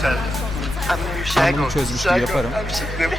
sen. Ben bunu çözmüş gibi yaparım. Triple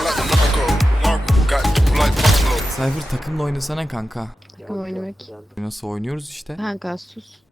like the narco. Narco got triple like Pablo. Cypher takımla oynasana kanka. Oynamak. Nasıl oynuyoruz işte. Kanka sus.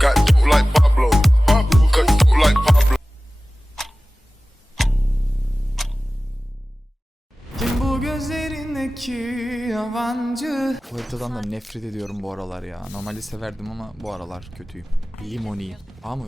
Got triple like Pablo. Pablo got triple like Pablo. Gözlerindeki yabancı? Bu haritadan da nefret ediyorum bu aralar ya. Normalde severdim ama bu aralar kötüyüm. Limoni. A mı?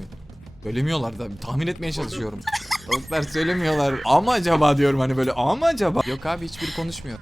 Söylemiyorlar da tahmin etmeye çalışıyorum. Tavuklar söylemiyorlar. Ama acaba diyorum hani böyle ama acaba. Yok abi hiçbiri konuşmuyor.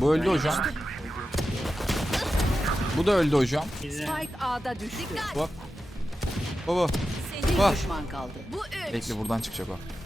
Bu öldü hocam. Bu da öldü hocam. Spike A'da düştü. Bak. Baba. Bak. düşman kaldı. Bu üç. Bekle buradan çıkacak o.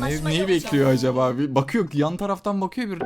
Ne, neyi bekliyor acaba? Bir bakıyor yan taraftan bakıyor bir.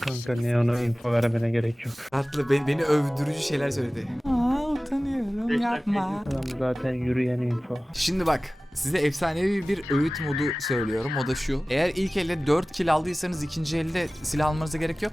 Kanka Neon'a info vermene gerek yok. Tatlı beni, beni övdürücü şeyler söyledi. Aa utanıyorum yapma. Adam zaten yürüyen info. Şimdi bak size efsanevi bir öğüt modu söylüyorum. O da şu. Eğer ilk elde 4 kill aldıysanız ikinci elde silah almanıza gerek yok.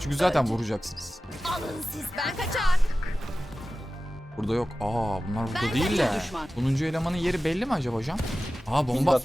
Çünkü zaten vuracaksınız. Alın siz ben kaçar. Burada yok. Aa bunlar burada değil de. düşman. Bununcu elemanın yeri belli mi acaba hocam? Aa bomba.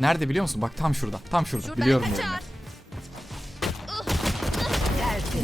Nerede biliyor musun? Bak tam şurada. Tam şurada. Biliyorum yerini.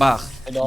Bak.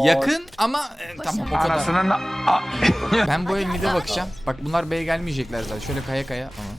Yakın ama e, tamam o kadar. ben bu el mid'e bakacağım. Bak bunlar B'ye gelmeyecekler zaten. Şöyle kaya kaya. Tamam.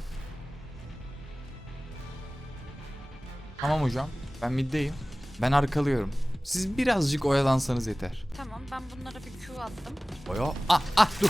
Tamam hocam. Ben mid'deyim. Ben arkalıyorum. Siz birazcık oyalansanız yeter. Tamam ben bunlara bir Q attım. Oya. Ah ah dur.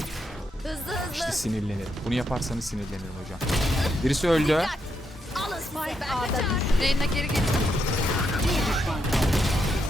Hızlı hızlı. İşte sinirlenirim. Bunu yaparsanız sinirlenirim hocam. Birisi öldü. Alın ben kaçar. Reyna geri geliyor.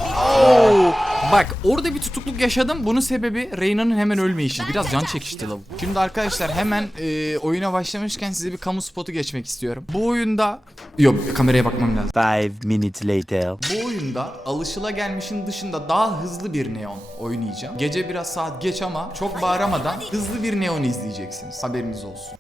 Oo, bak orada bir tutukluk yaşadım. Bunun sebebi Reyna'nın hemen ölmeyişi. Biraz can çekişti lavuk. Şimdi arkadaşlar hemen e, oyuna başlamışken size bir kamu spotu geçmek istiyorum. Bu oyunda... Yok kameraya bakmam lazım. Five minutes later. Bu oyunda alışılagelmişin dışında daha hızlı bir neon oynayacağım. Gece biraz saat geç ama çok bağıramadan hızlı bir neon izleyeceksiniz. Haberiniz olsun.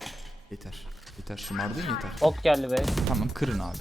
Yeter. Yeter şımardın yeter. Ok geldi be. Tamam kırın abi.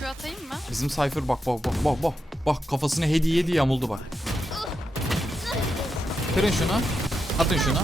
Q atayım mı? Bizim Cypher bak bak bak bak bak. Bak kafasına hediye hediye yamuldu bak. Kırın şunu. Atın şunu.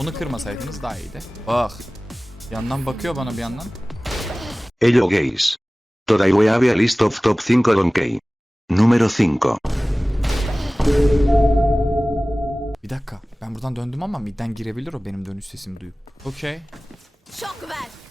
Onu kırmasaydınız daha iyiydi. Bak. Yandan bakıyor bana bir yandan. Hello gays. Today we have a list of top 5 on K. Número 5. Bir dakika. Ben buradan döndüm ama midden girebilir o benim dönüş sesimi duyup. Okey. Şok ver.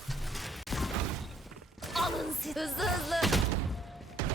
Hızlı hızlı.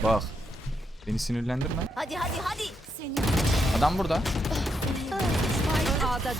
Bak. Beni sinirlendirme. Hadi hadi hadi. Seni. Adam burada.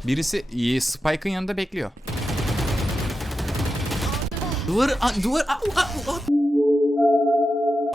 Birisi iyi, Spike'ın yanında bekliyor. Duvar, a, duvar, a, a, a.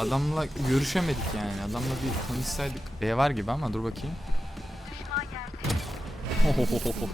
Adamla görüşemedik yani. Adamla bir konuşsaydık. B var gibi ama dur bakayım.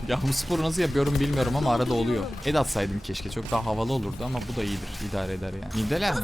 Ya bu sporu nasıl yapıyorum bilmiyorum ama arada oluyor. Ed atsaydım keşke çok daha havalı olurdu ama bu da iyidir idare eder yani. Nideler mi?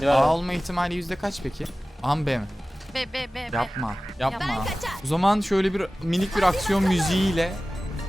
Neler? A olma ihtimali yüzde kaç peki? A mı B mi? B B B B. Yapma. Yapma. O zaman şöyle bir minik bir aksiyon müziğiyle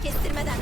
kestirmeden.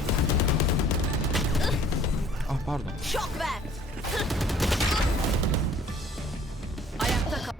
Ah pardon. Şok ver.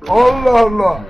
Alın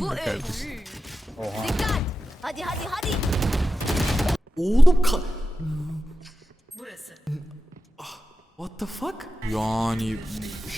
Bu üç. Dikkat. Hadi hadi hadi. Oğlum ka... Burası. What the fuck? Yani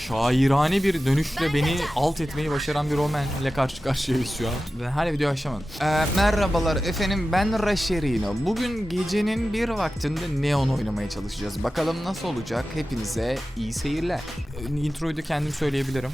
şairane bir dönüşle beni alt etmeyi başaran bir Roman ile karşı karşıyayız şu an. Ben hala video açamadım. Ee, merhabalar efendim ben Raşerino. Bugün gecenin bir vaktinde Neon oynamaya çalışacağız. Bakalım nasıl olacak? Hepinize iyi seyirler. Ee, Introyu da kendim söyleyebilirim.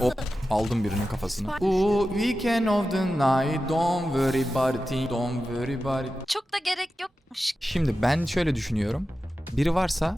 Hop aldım birinin kafasını. Ooh, weekend of the night, don't worry about it, don't worry about it. Çok da gerek yokmuş. Şimdi ben şöyle düşünüyorum. Biri varsa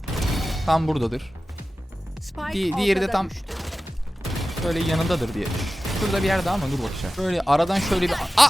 tam buradadır. Spike Di- diğeri de tam düştü. böyle yanındadır diye. Şurada bir yerde ama dur bakacağım. Böyle aradan şöyle bir... Aa!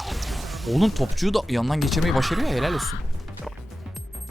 Oğlum topçuyu da yandan geçirmeyi başarıyor ya helal olsun.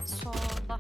Solda.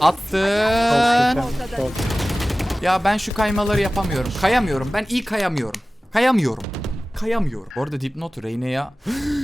Attın. Sol. Ya ben şu kaymaları yapamıyorum. Kayamıyorum. Ben iyi kayamıyorum. Kayamıyorum. Kayamıyorum. Bu arada dipnot Reyne'ya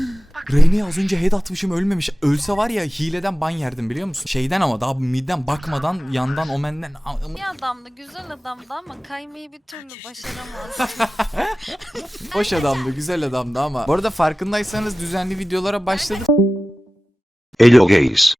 Reyne'ye az önce head atmışım ölmemiş. Ölse var ya hileden ban yerdim biliyor musun? Şeyden ama daha midden bakmadan yandan omenden. İyi adamdı, güzel adamdı ama kaymayı bir türlü başaramaz. Hoş adamdı, güzel adamdı ama. Bu arada farkındaysanız düzenli videolara başladık. Ello gays.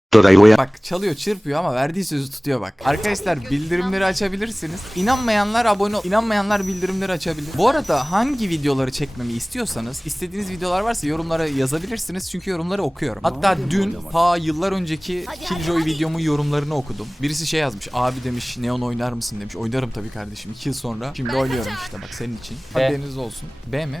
Bak çalıyor çırpıyor ama verdiği sözü tutuyor bak. Arkadaşlar bildirimleri açabilirsiniz. İnanmayanlar abone ol. İnanmayanlar bildirimleri açabilir. Bu arada hangi videoları çekmemi istiyorsanız istediğiniz videolar varsa yorumlara yazabilirsiniz. Çünkü yorumları okuyorum. Hatta dün ta yıllar önceki Killjoy videomun yorumlarını okudum. Birisi şey yazmış. Abi demiş Neon oynar mısın demiş. Oynarım tabii kardeşim. 2 yıl sonra. Şimdi oynuyorum işte bak senin için. B. Haberiniz olsun. B mi?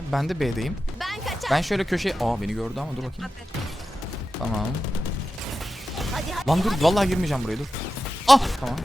Ben de B'deyim. Ben. Ben şöyle köşeye... Aa beni gördü ama dur bakayım. Tamam. Hadi hadi. Lan dur vallahi girmeyeceğim buraya dur. Ah tamam.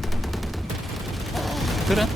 Kırın.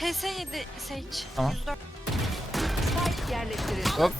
HS7 Sage. Tamam. 104 Spike yerleştirildi. Hop.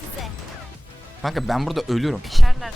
Kanka ben burada ölürüm. işerler.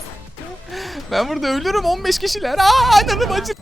Ben burada ölürüm 15 kişiler. Aa canım acı.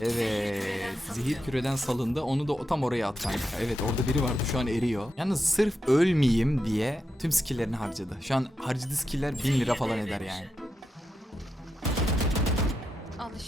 Evet. Zehir küreden salındı. Onu da tam oraya at kanka. Evet orada biri vardı şu an eriyor. Yalnız sırf ölmeyeyim diye tüm skill'lerini harcadı. Şu an harcadığı skill'ler 1000 lira falan eder yani.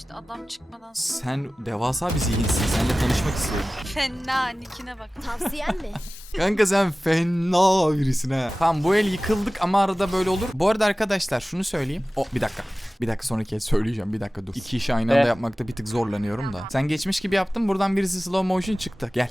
İşte adam çıkmadan. Sen devasa bir zihinsin. Seninle tanışmak istiyorum. Fena nickine bak. Tavsiyen mi? Kanka sen fena birisin ha. Tamam bu el yıkıldık ama arada böyle olur. Bu arada arkadaşlar şunu söyleyeyim. O bir dakika. Bir dakika sonraki el söyleyeceğim. Bir dakika dur. İki işi aynı anda Evet. yapmakta bir tık zorlanıyorum da. Sen geçmiş gibi yaptın. Buradan birisi slow motion çıktı. Gel.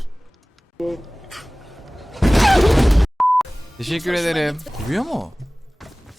Teşekkür ederim. Kuruyor mu?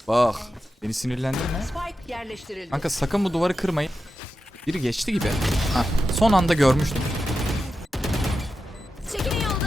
Bak. Beni sinirlendirme. Spike yerleştirildi. Kanka sakın bu duvarı kırmayın. Biri geçti gibi. Hah, son anda görmüştüm.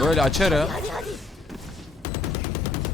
Böyle açarım.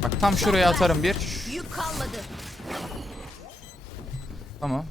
Bak tam şuraya atarım bir. Tamam.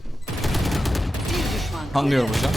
Anlıyorum hocam.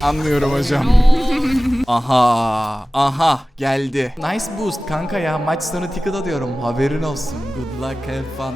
Anlıyorum hocam. aha, aha geldi. Nice boost kanka ya. Maç sonu ticket atıyorum. Haberin olsun. Good luck, have fun.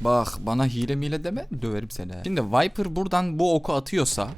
Bak bana hile mile deme döverim seni. Şimdi Viper buradan bu oku atıyorsa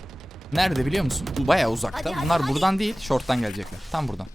nerede biliyor musun? Baya uzakta. Bunlar hadi. buradan değil, short'tan gelecekler. Tam buradan.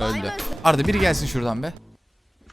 Öldü. Arda biri gelsin şuradan be.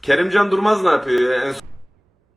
Kerimcan Durmaz ne yapıyor ya? En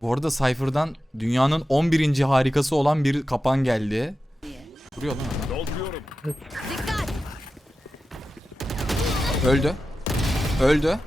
Bu arada Cypher'dan dünyanın 11. harikası olan bir kapan geldi. Vuruyor lan adam. Dikkat. Öldü. Öldü.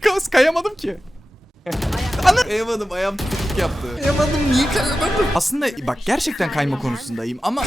Kas kayamadım ki. Ana kayamadım ayağım tutukluk yaptı. Kayamadım niye kayamadım? Aslında bak gerçekten kayma konusundayım ama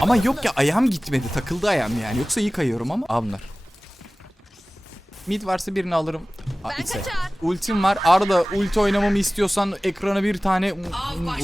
ama yok ya ayağım gitmedi takıldı ayağım yani yoksa iyi kayıyorum ama. Aa bunlar. Mid varsa birini alırım. Aa, Ben içse. Ultim var. Arda ulti oynamamı istiyorsan ekrana bir tane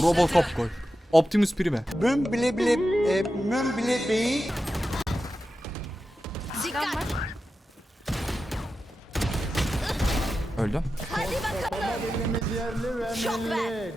Robocop koy. Optimus Prime. Müm bile bile e, müm bile beyi Dikkat. Öldü. Hadi bakalım. Şok ver.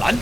Lan.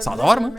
Sağda var mı?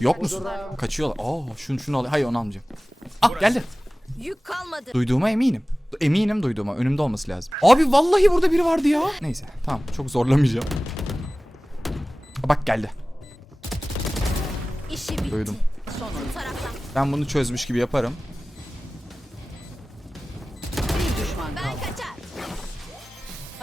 Yok musun? Kaçıyorlar. Aa şunu şunu al. Hayır onu almayacağım. Ah geldi. Yük kalmadı. Duyduğuma eminim. Eminim duyduğuma. Önümde olması lazım. Abi vallahi burada biri vardı ya. Neyse tamam çok zorlamayacağım. Bak geldi. İşi bitti. Duydum. Son taraftan. Ben bunu çözmüş gibi yaparım.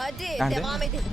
Hadi Nerede? devam edelim.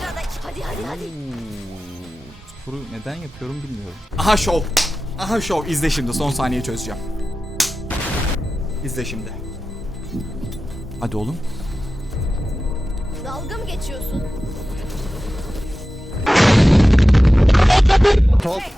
Sırada. Hadi hadi hadi. Sporu neden yapıyorum bilmiyorum. Aha şov. Aha şov. İzle şimdi son saniye çözeceğim. İzle şimdi. Hadi oğlum. Dalga mı geçiyorsun?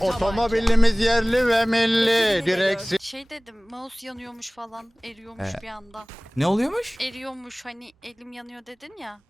otomobilimiz yerli ve milli direksiyon Şey dedim mouse yanıyormuş falan eriyormuş Ee. bir anda. Ne oluyormuş? Eriyormuş hani elim yanıyor dedin ya.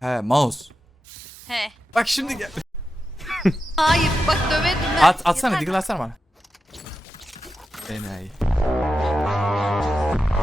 He mouse. He. Bak şimdi gel. Hayır bak döverim. ben. At, atsana Yeter. diggle atsana bana. Enayi.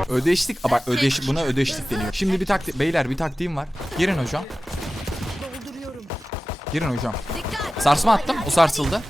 Ödeştik. Aa, bak ödeş buna ödeştik deniyor. Şimdi bir taktik beyler bir taktiğim var. Girin hocam. Dolduruyorum. Girin hocam. Dikkat. Sarsma attım. O sarsıldı.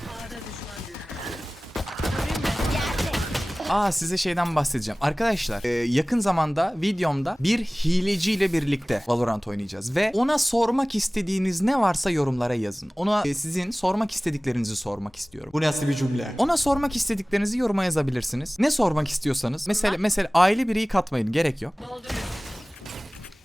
Aa size şeyden bahsedeceğim. Arkadaşlar e, yakın zamanda videomda bir hileciyle birlikte Valorant oynayacağız. Ve ona sormak istediğiniz ne varsa yorumlara yazın. Ona e, sizin sormak istediklerinizi sormak istiyorum. Bu nasıl bir cümle? Ona sormak istediklerinizi yoruma yazabilirsiniz. Ne sormak istiyorsanız. Mesela mesela aile bireyi katmayın. Gerek yok.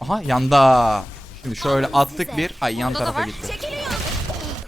Aha yanda. Şimdi şöyle attık bir. Ay yan tarafa gitti.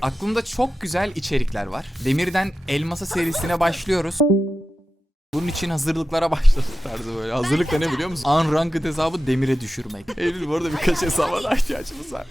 Aklımda çok güzel içerikler var. Demirden Elmasa serisine başlıyoruz. Bunun için hazırlıklara başladık tarzı böyle. Hazırlık da ne biliyor musun? Unranked hesabı demire düşürmek. Eylül bu arada birkaç hesaba da ihtiyacımız var.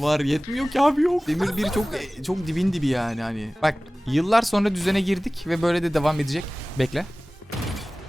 Var yetmiyor ki abi yok. Demir bir çok çok dibin dibi yani hani. Bak yıllar sonra düzene girdik ve böyle de devam edecek. Bekle.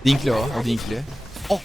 Dinkli o, o Dinkli. Oh.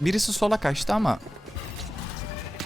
Birisi sola kaçtı ama.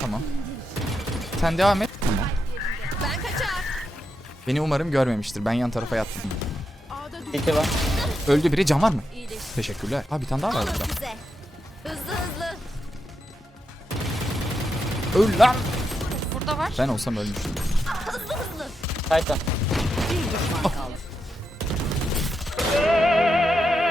Tamam. Sen devam et. Tamam. Ben kaçar. Beni umarım görmemiştir. Ben yan tarafa yattım. İki var. Öldü biri. Can var mı? Teşekkürler. Ha bir tane daha var burada. Hızlı hızlı. Öl lan. Burada var. Ben olsam ölmüştüm. Titan. Hadi hadi hadi.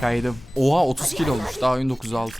Kaydım. Oha 30 kill olmuş. Daha oyun 9-6.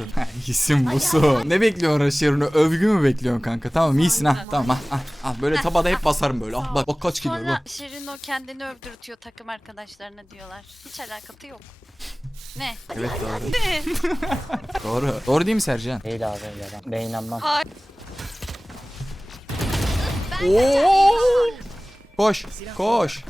İyisin busu. Ne bekliyorsun Raşer'ını? Övgü mü bekliyorsun kanka? Tamam iyisin ha. Tamam ah, ah, ah. Böyle tabada hep basarım böyle. Ah bak bak kaç var Sonra bak. Şirin o kendini övdürtüyor takım arkadaşlarına diyorlar. Hiç alakası yok. Ne? Evet doğru. doğru. Doğru değil mi Sercan? Değil abi ya ben. Ben inanmam. Ay. Oo! Koş. Koş.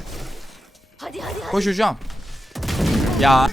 Hadi hadi hadi. Koş hocam. Ya.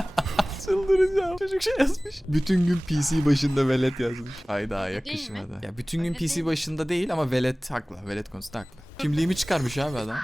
Çıldıracağım. Çocuk şey yazmış. Bütün gün PC başında velet yazmış. Hayda yakışmadı. Ya bütün gün PC başında değil ama velet haklı. Velet konusunda haklı. Kimliğimi çıkarmış abi adam.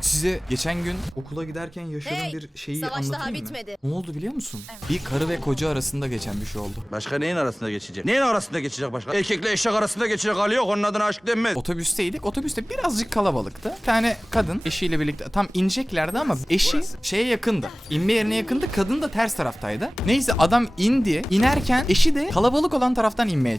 Size geçen gün okula giderken yaşadığım Hey, bir şeyi savaş daha anlatayım mı? bitmedi. Ne oldu biliyor musun? Evet. Bir karı ve koca arasında geçen bir şey oldu. Başka neyin arasında geçecek? Neyin arasında geçecek başka? Erkekle eşek arasında geçecek hali yok. Onun adına aşk denmez. Otobüsteydik. Otobüste birazcık kalabalıktı. Bir tane kadın eşiyle birlikte tam ineceklerdi ama eşi şeye yakındı. İnme yerine yakındı. Kadın da ters taraftaydı. Neyse adam indi. İnerken eşi de kalabalık olan taraftan inmeye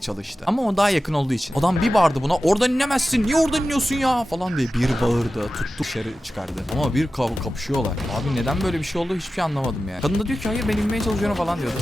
çalıştı. Ama o daha yakın olduğu için. Adam bir bağırdı buna. Oradan inemezsin. Niye oradan iniyorsun ya? Falan diye bir bağırdı. Tuttu dışarı çıkardı. Ama bir kav kapışıyorlar. Abi neden böyle bir şey oldu hiçbir şey anlamadım yani. Kadın da diyor ki hayır ben inmeye çalışıyorum falan diyordu.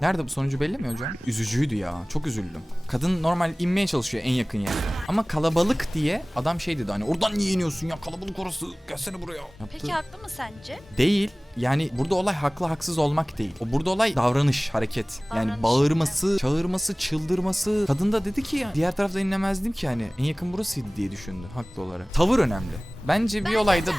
Nerede bu sonucu belli mi hocam? Üzücüydü ya. Çok üzüldüm. Kadın normal inmeye çalışıyor en yakın yerde. Ama kalabalık diye adam şey dedi hani oradan niye iniyorsun ya kalabalık orası gelsene buraya. Yaptı. Peki haklı mı sence? Değil. Yani burada olay haklı haksız olmak değil. O burada olay davranış, hareket. Yani bağırması, çağırması, çıldırması. Kadın da dedi ki ya diğer tarafta inemezdim ki hani en yakın burasıydı diye düşündü haklı olarak. Tavır önemli. Bence bir olayda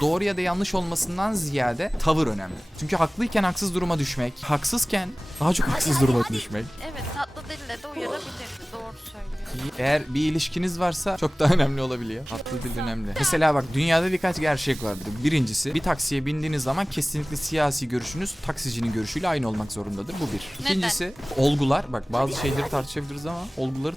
doğru ya da yanlış olmasından ziyade tavır önemli. Çünkü haklıyken haksız duruma düşmek, haksızken daha çok haksız duruma düşmek. Evet tatlı dille de uyarabilirdi. Doğru söylüyor. Eğer bir ilişkiniz varsa çok daha önemli olabiliyor. Tatlı dil önemli. Mesela bak dünyada birkaç gerçek vardır. Birincisi bir taksiye bindiğiniz zaman kesinlikle siyasi görüşünüz taksicinin görüşüyle aynı olmak zorundadır. Bu bir. Neden? İkincisi olgular. Bak bazı şeyleri tartışabiliriz ama olguları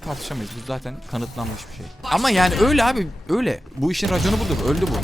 tartışamayız. Bu zaten kanıtlanmış bir şey. Ama yani öyle abi öyle. Bu işin raconu budur. Öldü bu.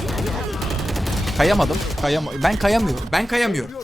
Kayamadım. Kayam ben kayamıyorum. Ben kayamıyorum.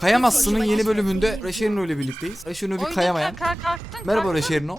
Kayamazsın'ın yeni bölümünde Reşerino ile birlikteyiz. Reşerino bir kayamayan. kalktın, Merhaba. Reşerino.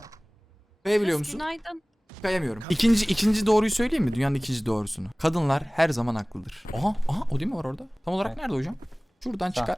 Kayabiliyor musun? Günaydın. Kayamıyorum. İkinci ikinci doğruyu söyleyeyim mi? Dünyanın ikinci doğrusunu. Kadınlar her zaman haklıdır. Aha, aha o değil mi var orada? Tam olarak nerede hocam? Şuradan çıkar.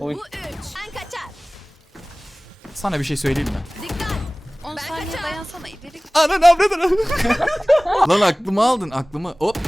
Oy. Bu üç. Ben kaçar. Sana bir şey söyleyeyim mi? Dikkat. 10 Ben saniye kaçar. dayansana ileri. Ananı avradını. Lan aklımı aldın aklımı. Hop.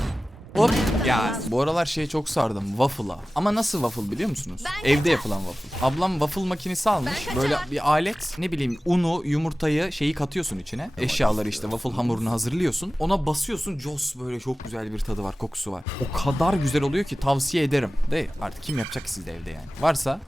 Hop. Ya bu aralar şeye çok sardım. Waffle'a. Ama nasıl waffle biliyor musunuz? Ben Evde yapılan waffle. Ablam waffle makinesi almış. Ben Böyle bir alet. Ne bileyim unu, yumurtayı şeyi katıyorsun içine. Eşyaları işte waffle hamurunu hazırlıyorsun. Ona basıyorsun. Jos böyle çok güzel bir tadı var. Kokusu var. O kadar güzel oluyor ki tavsiye ederim. De artık kim yapacak ki sizde evde yani. Varsa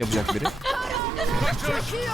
yapacak biri.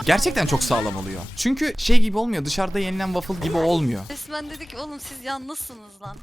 Gerçekten çok sağlam oluyor. Çünkü şey gibi olmuyor. Dışarıda yenilen waffle gibi olmuyor. Resmen dedi ki oğlum siz yalnızsınız lan.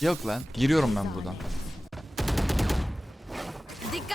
Yok lan. Giriyorum ben buradan.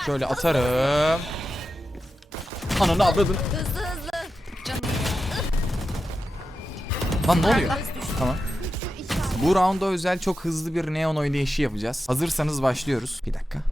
Şöyle atarım. Ananı avradın. Hızlı hızlı. Lan ne oluyor? Tamam. Bu rounda özel çok hızlı bir neon oynayışı yapacağız. Hazırsanız başlıyoruz. Bir dakika.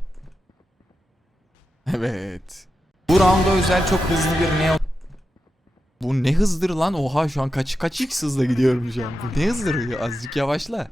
Evet. Bu rounda özel çok hızlı bir neon... Bu ne hızdır lan? Oha şu an kaç kaç x hızla gidiyorum şu an. Bu ne hızdır? Azıcık yavaşla.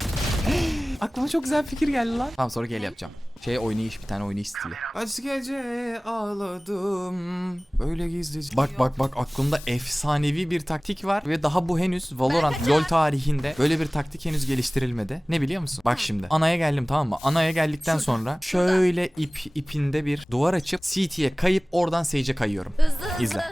Aklıma çok güzel fikir geldi lan. Tamam sonra gel yapacağım. Şey oynayış bir tane oynayış stili. Kaç gece ağladım böyle gizlice. Bak bak bak aklımda efsanevi bir taktik var ve daha bu henüz Valorant LoL tarihinde böyle bir taktik henüz geliştirilmedi. Ne biliyor musun? Bak şimdi anaya geldim tamam mı? Anaya geldikten sonra şöyle ip ipinde bir duvar açıp CT'ye kayıp oradan Sage'e kayıyorum. Hızlı hızlı. İzle.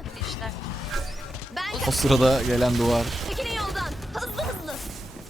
O sırada gelen duvar. çekilin yoldan. Hızlı hızlı.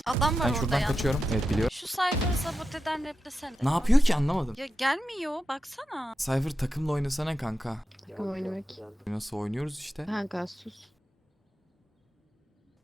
Adam var Ben orada şuradan ya. kaçıyorum. Evet biliyorum. Şu sayfanı sabote replesene. Ne yapıyor ki anlamadım. Ya gelmiyor baksana. Cypher takımla oynasana kanka. oynamak. Nasıl oynuyoruz işte. Kanka sus.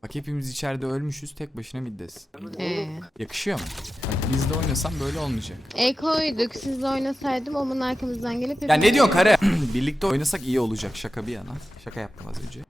Bak hepimiz içeride ölmüşüz tek başına middes. Ee. Yakışıyor mu? Bak biz de oynasam böyle olmayacak. Eko'yduk. Sizle oynasaydım onun arkamızdan gelip... Ya ne diyorsun kare? Birlikte oynasak iyi olacak şaka bir yana. Şaka yaptım az önce.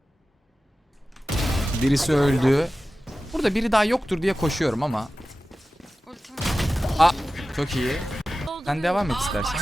Birisi öldü. Burada biri daha yoktur diye koşuyorum ama. Aa çok iyi. Sen devam et istersen.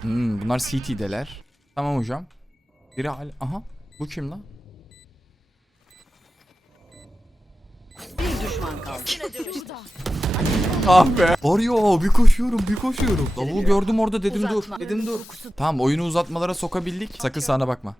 Hmm, bunlar CT'deler. Tamam hocam. Biri hal... Aha. Bu kim lan? Ah be. Arıyor bir koşuyorum bir koşuyorum. Lavuğu gördüm orada dedim dur. Dedim dur. Tamam oyunu uzatmalara sokabildik. Sakın sağına bakma.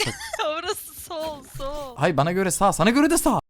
Orası sol sol. Hayır bana göre sağ. Sana göre de sağ.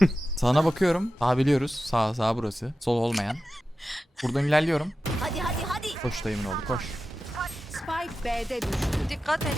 Sağına bakıyorum. Sağ biliyoruz. Sağ sağ burası. Sol olmayan. Buradan ilerliyorum. Hadi hadi hadi. Koş dayımın oğlu koş. Spike B'de düştü. Dikkat et.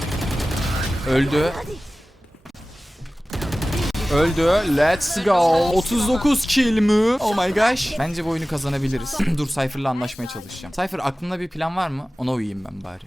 Öldü. Öldü. Let's go. 39 kill mü? Oh my gosh. Bence bu oyunu kazanabiliriz. Dur Cypher'la anlaşmaya çalışacağım. Cypher aklında bir plan var mı? Ona uyuyayım ben bari.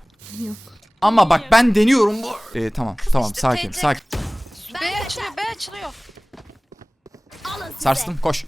Yok. Ama bak ben deniyorum. Ee, tamam tamam sakin sakin. Açılıyor. Sarstım koş.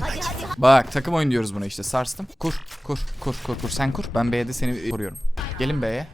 Hadi hadi. Bak takım oyun diyoruz buna işte sarstım. Kur kur kur kur kur sen kur. Ben B'de seni koruyorum. Gelin B'ye.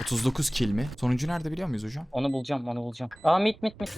39 kill mi? Sonuncu nerede biliyor muyuz hocam? Onu bulacağım onu bulacağım. Aa mit mit mit.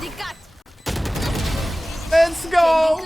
Dikkat. Let's go.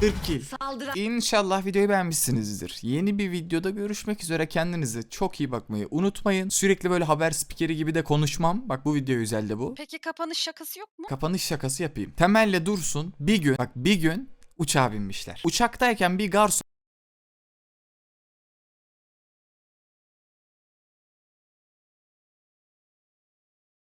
40 kill. Saldıran. İnşallah videoyu beğenmişsinizdir. Yeni bir videoda görüşmek üzere. Kendinize çok iyi bakmayı unutmayın. Sürekli böyle haber spikeri gibi de konuşmam. Bak bu video güzel de bu. Peki kapanış şakası yok mu? Kapanış şakası yapayım. Temelle dursun. Bir gün bak bir gün uçağa binmişler. Uçaktayken bir garson